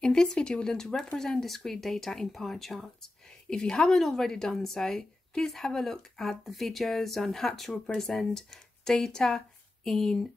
In this video, we're going to represent discrete data in pie charts. If you haven't already done so, please have a look at the videos on how to represent data in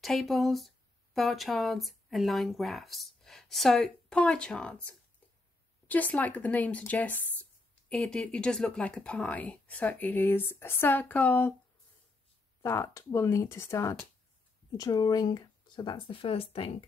tables, bar charts, and line graphs. So, pie charts, just like the name suggests, it, it, it does look like a pie. So it is a circle that we'll need to start drawing. So that's the first thing.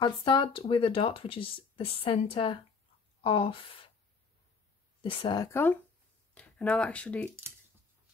I'll start with a dot, which is the center of the circle. And I'll actually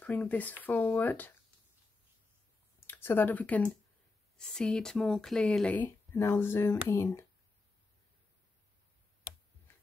bring this forward so that we can see it more clearly. And I'll zoom in.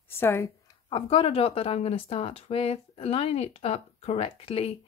So I've got a dot that I'm going to start with, lining it up correctly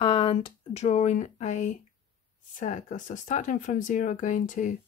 and drawing a circle. So starting from zero, going to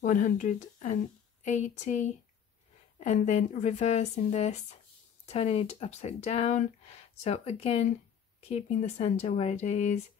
180 and then reversing this turning it upside down. So again keeping the center where it is.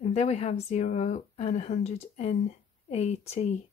And there we have 0 and 180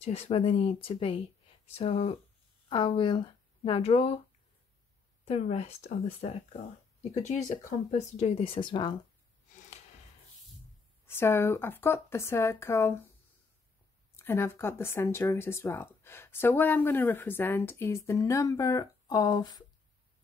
just where they need to be. So I will now draw the rest of the circle. You could use a compass to do this as well. So I've got the circle and I've got the center of it as well. So what I'm going to represent is the number of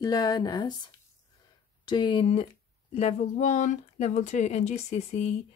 learners doing level 1, level 2 and GCSE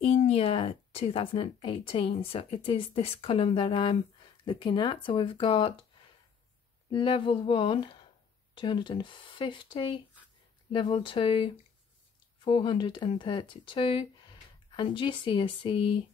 in year 2018. So it is this column that I'm looking at. So we've got level 1, 250, level 2, 432 and GCSE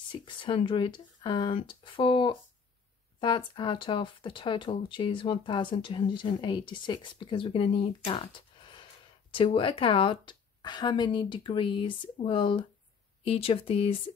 604 that's out of the total which is 1286 because we're going to need that to work out how many degrees will each of these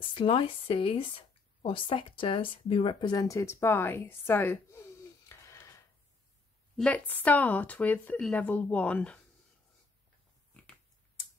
slices or sectors be represented by. So let's start with level 1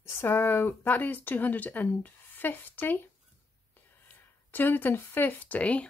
so that is 250 250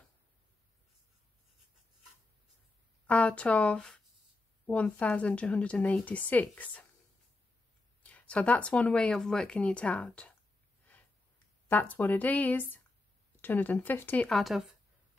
out of 1286 so that's one way of working it out. That's what it is 250 out of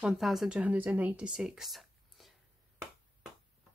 1286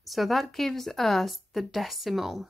so that gives us the decimal.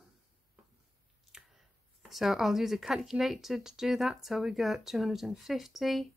So I'll use a calculator to do that. So we got 250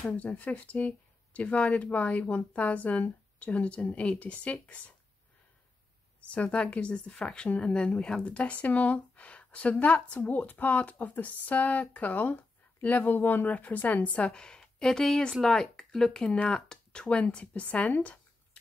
250 divided by 1286 so that gives us the fraction and then we have the decimal. So that's what part of the circle level 1 represents. So it is like looking at 20%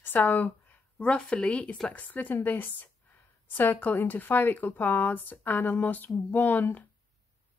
so roughly it's like splitting this circle into five equal parts and almost one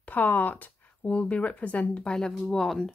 part will be represented by level 1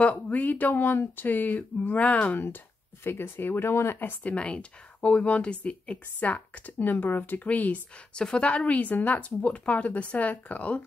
but we don't want to round the figures here. We don't want to estimate. What we want is the exact number of degrees. So for that reason, that's what part of the circle.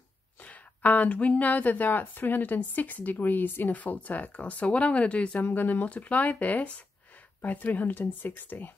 And we know that there are 360 degrees in a full circle. So what I'm going to do is I'm going to multiply this by 360.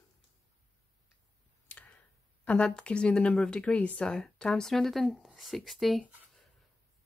And that gives me the number of degrees. So times 360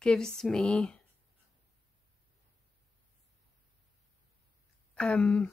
gives me um,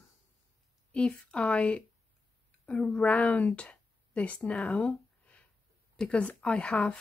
if I round this now, because I have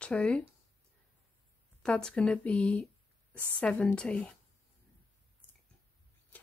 two, that's going to be 70,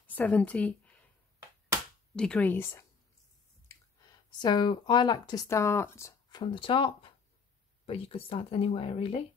70 degrees. So I like to start from the top, but you could start anywhere really.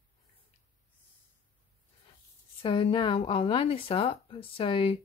So now I'll line this up. So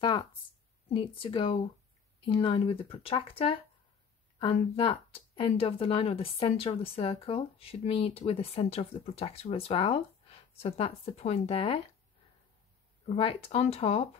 that needs to go in line with the protractor and that end of the line or the center of the circle should meet with the center of the protractor as well. So that's the point there. Right on top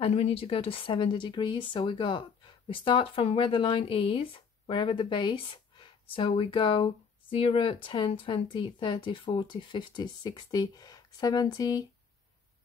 and we need to go to 70 degrees. So we got we start from where the line is wherever the base. So we go 0 10 20 30 40 50 60 70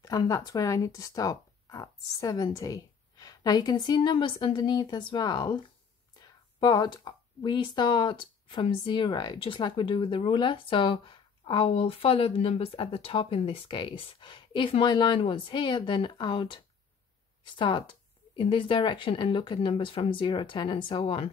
and that's where I need to stop at 70. Now you can see numbers underneath as well, but we start from zero, just like we do with the ruler. So I will follow the numbers at the top in this case. If my line was here, then I would start in this direction and look at numbers from 0, 10 and so on.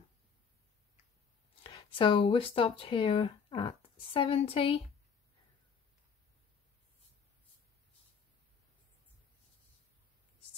So we've stopped here at 70.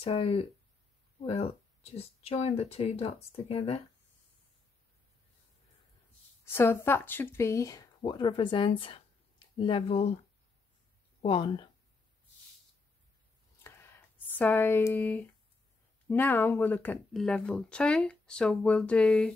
So we'll just join the two dots together. So that should be what represents level 1. So now we'll look at level 2. So we'll do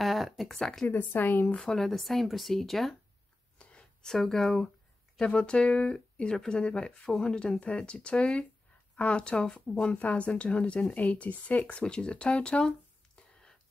uh, exactly the same, follow the same procedure. So go level 2 is represented by 432 out of 1286 which is a total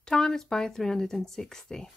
times by 360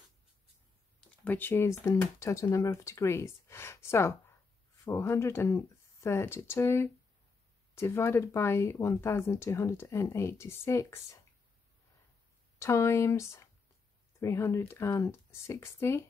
which is the total number of degrees. So 432 divided by 1286 times 360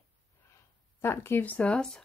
that gives us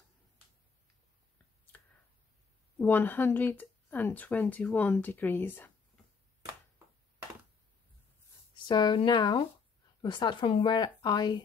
121 degrees. So now we'll start from where I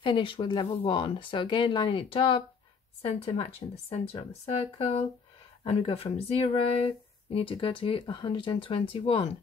finished with level one. So again lining it up center matching the center of the circle and we go from zero. We need to go to 121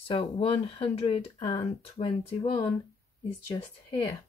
so 121 is just here.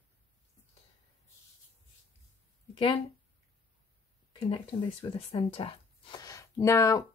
Again connecting this with the center. Now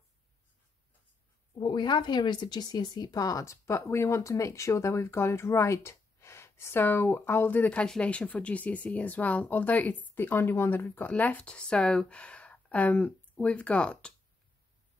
what we have here is the GCSE part but we want to make sure that we've got it right so I'll do the calculation for GCSE as well, although it's the only one that we've got left. So um, we've got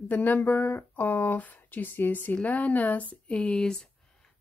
the number of GCSE learners is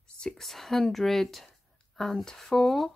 604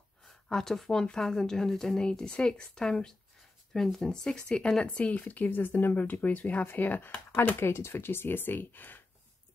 out of 1286 times 360 and let's see if it gives us the number of degrees we have here allocated for GCSE.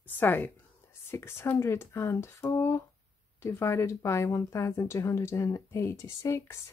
So 604 divided by 1286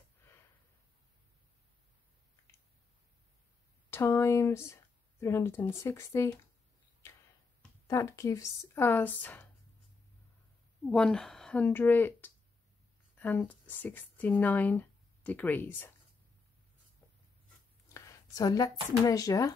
times 360 that gives us 169 degrees. So let's measure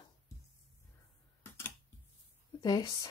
this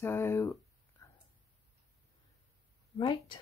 so right.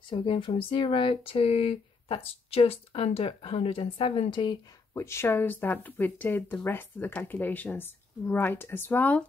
So we're going from 0 to that's just under 170 which shows that we did the rest of the calculations right as well.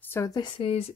So this is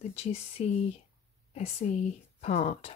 the GCSE part.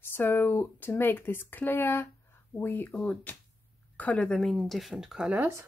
So to make this clear we would color them in different colors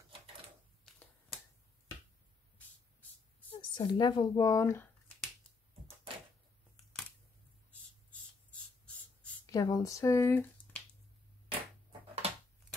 so level one. Level two.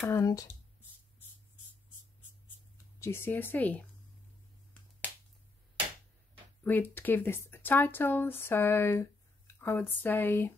And GCSE we'd give this a title so I would say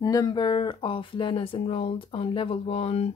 number of learners enrolled on level 1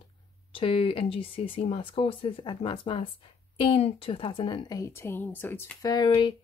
2 and GCSE maths courses at Mars Maths in 2018 so it's very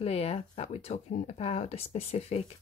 clear that we're talking about a specific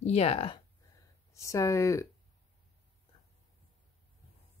year. So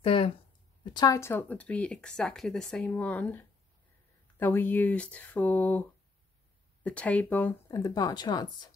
the, the title would be exactly the same one that we used for the table and the bar charts.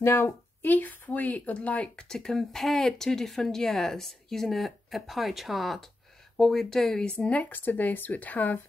Now, if we would like to compare two different years using a, a pie chart, what we'd do is next to this we'd have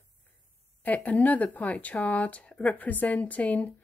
a, another pie chart representing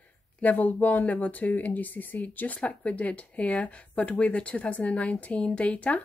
level 1, level 2 in GCSE just like we did here but with the 2019 data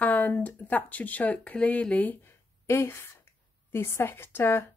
and that should show clearly if the sector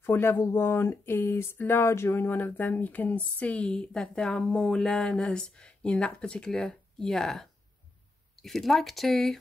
for level 1 is larger in one of them you can see that there are more learners in that particular year. If you'd like to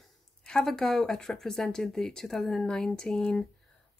have a go at representing the 2019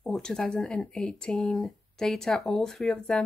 or 2018 data, all three of them